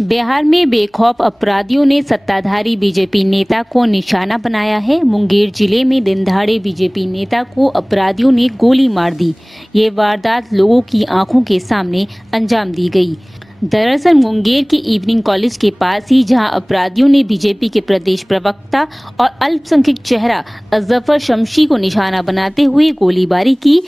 बिहार में बेखौफ अपराधियों ने सत्ताधारी बीजेपी नेता को निशाना बनाया है। मुंगेर ज़िले में दिनदहाड़े बीजेपी नेता को अपराधियों ने गोली मार दी। ये वारदात लोगों की आँखों के सामने अंजाम दी गई। दरअसल मुंगेर के इवनिंग कॉलेज के पास ही, जहाँ अपराधियों ने बीजेपी के प्रदेश प्रवक्ता और अल्पसंख्यक चेहरा अजफर शमशी को निशाना बनाते हुए गोलीबारी की,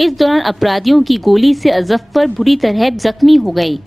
इस दौरान अपराधियों की गोली से अजफर बुरी तरह जख्मी हो गए।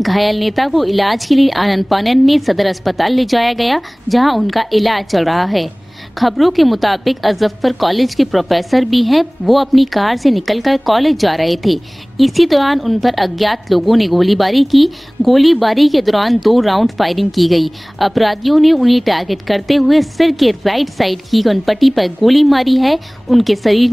घायल नेता को इलाज के लिए आनंद पानन में सदर अस्पताल ले जाया गया, जहाँ उनका इलाज चल रहा है। खबरों के मुताबिक अजफ्फर कॉलेज के प्रोफेसर भी हैं। वो अपनी कार से निकलकर कॉलेज जा रहे थे। इसी दौरान उन पर अज्ञात लोगों ने गोलीबारी की। गोलीबारी के दौरान दो राउंड फायरिंग की गई। अपराधियों ने उन्हें टारगेट करते हुए सिर के राइट साइड की कनपट्टी पर गोली मारी है। उनके शरीर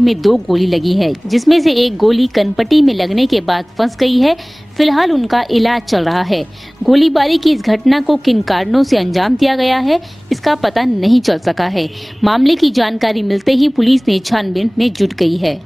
में दो गोली लगी है, जिसमें से एक गोली कनपट्टी में लगने के बाद फंस गई है। फ़िलहाल उनका इलाज चल रहा है। गोलीबारी की इस घटना को किन कारणों से अंजाम दिया गया है, इसका पता नहीं चल सका है। मामले की जानकारी मिलते ही पुलिस ने छानबीन में जुट गई है।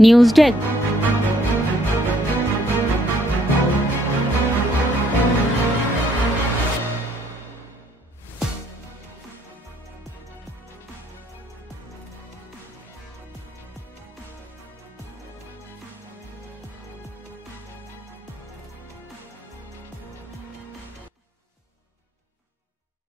News desk.